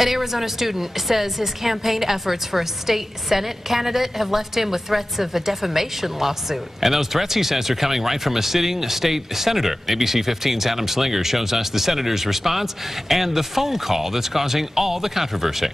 An Arizona student says his campaign efforts for a state Senate candidate have left him with threats of a defamation lawsuit. And those threats, he says, are coming right from a sitting state senator. ABC 15's Adam Slinger shows us the senator's response and the phone call that's causing all the controversy.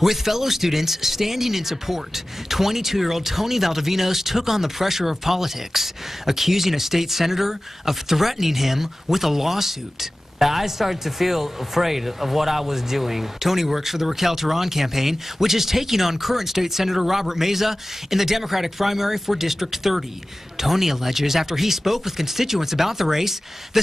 With fellow students standing in support, 22-year-old Tony Valdovinos took on the pressure of politics, accusing a state senator of threatening him with a lawsuit. I started to feel afraid of what I was doing. Tony works for the Raquel Teran campaign, which is taking on current state senator Robert Meza in the Democratic primary for District 30. Tony alleges after he spoke with constituents about the race, the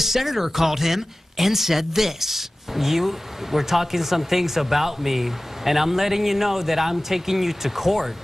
senator called him and said this. You were talking some things about me, and I'm letting you know that I'm taking you to court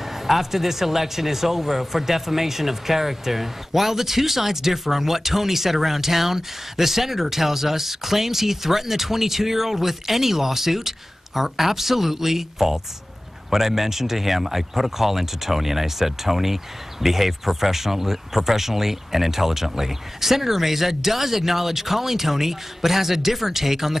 after this election is over for defamation of character. While the two sides differ on what Tony said around town, the senator tells us claims he threatened the 22 year old with any lawsuit are absolutely false. What I mentioned to him, I put a call into Tony and I said, Tony, behave professionally, professionally and intelligently. Senator Meza does acknowledge calling Tony, but has a different take on the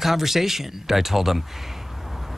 conversation. I told him,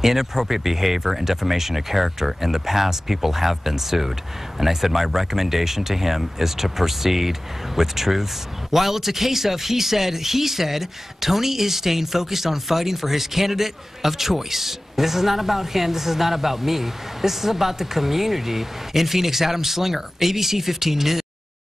inappropriate behavior and defamation of character. In the past, people have been sued. And I said my recommendation to him is to proceed with truths. While it's a case of he said, he said, Tony is staying focused on fighting for his candidate of choice. This is not about him. This is not about me. This is about the community. In Phoenix, Adam Slinger, ABC 15 News.